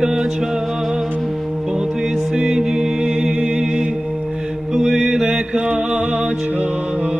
кача по тисині, плине кача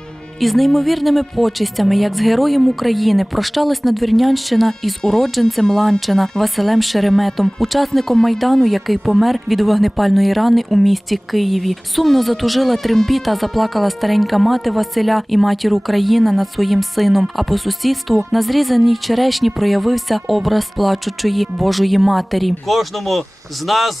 Із неймовірними почистями, як з героєм України, прощалась Надвірнянщина із уродженцем Ланчина Василем Шереметом, учасником майдану, який помер від вогнепальної рани у місті Києві. Сумно затужила трембіта, заплакала старенька мати Василя і матір Україна над своїм сином. А по сусідству на зрізаній черешні проявився образ плачучої Божої матері. кожному з нас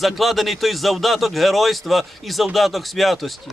закладений той завдаток геройства і завдаток святості.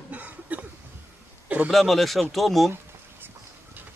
Проблема лише в тому,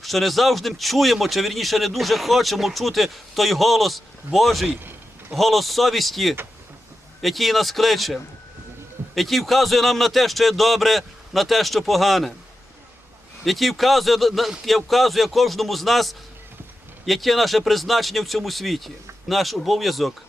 що не завжди чуємо, чи вірніше не дуже хочемо чути той голос Божий, голос совісті, який нас кличе, який вказує нам на те, що є добре, на те, що погане, який вказує, вказує кожному з нас, яке наше призначення в цьому світі, наш обов'язок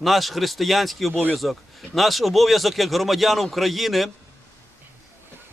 наш християнський обов'язок, наш обов'язок як громадян України,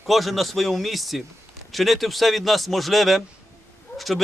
кожен на своєму місці, чинити все від нас можливе, щоб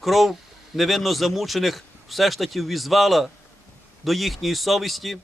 кров невинно замучених все ж таки візвала до їхньої совісті.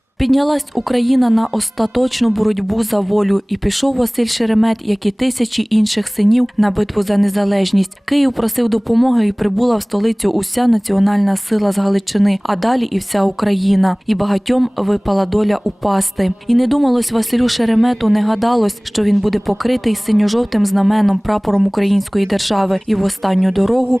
Піднялась Україна на остаточну боротьбу за волю, і пішов Василь Шеремет, як і тисячі інших синів, на битву за незалежність. Київ просив допомоги і прибула в столицю уся національна сила з Галичини, а далі і вся Україна. І багатьом випала доля упасти. І не думалось Василю Шеремету, не гадалось, що він буде покритий синьо-жовтим знаменом прапором української держави, і в останню дорогу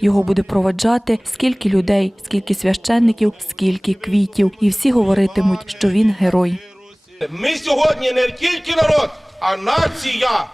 його буде проводжати скільки людей, скільки священників, скільки квітів, і всі говоритимуть, що він герой. Ми сьогодні не тільки народ, а нація,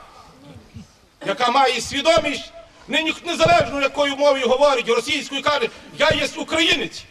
яка має свідомість, незалежно якою мовою говорить, російською каже, я є українець.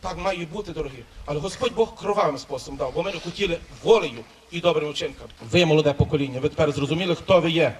Так має бути, дорогі. Але Господь Бог кровавим способом дав, бо ми хотіли волею і добрим вчинком. Ви молоде покоління, ви тепер зрозуміли, хто ви є.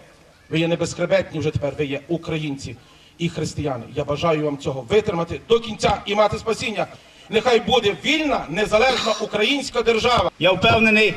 Ви є не безхребетні, вже тепер ви є українці і християни. Я бажаю вам цього витримати до кінця і мати спасіння. Нехай буде вільна, незалежна українська держава. Я впевнений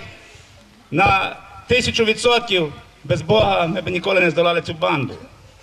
на тисячу відсотків без Бога ми б ніколи не здолали цю банду.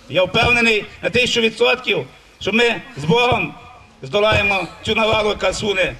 Я впевнений на тисячу відсотків, що ми з Богом здолаємо цю навалу, яка суне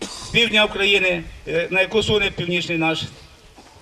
з півдня України, е, на яку суне північний наш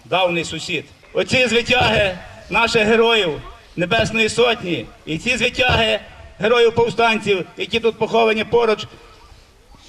давний сусід. Оці звитяги наших героїв Небесної Сотні і ці звитяги героїв повстанців, які тут поховані поруч,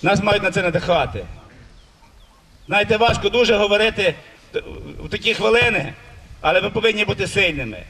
нас мають на це надихати. Знаєте, важко дуже говорити в такі хвилини, але ви повинні бути сильними.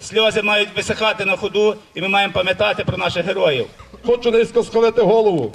Сльози мають висихати на ходу, і ми маємо пам'ятати про наших героїв. Хочу низько схилити голову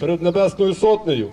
перед Небесною Сотнею.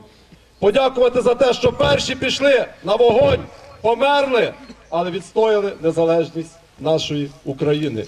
Подякувати за те, що перші пішли на вогонь, померли, але відстояли незалежність нашої України.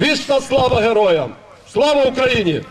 Вічна слава героям! Слава Україні!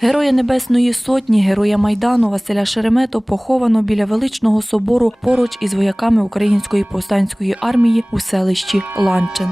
Героя Небесної Сотні, героя Майдану Василя Шеремето поховано біля величного собору поруч із вояками Української повстанської армії у селищі Ланчин.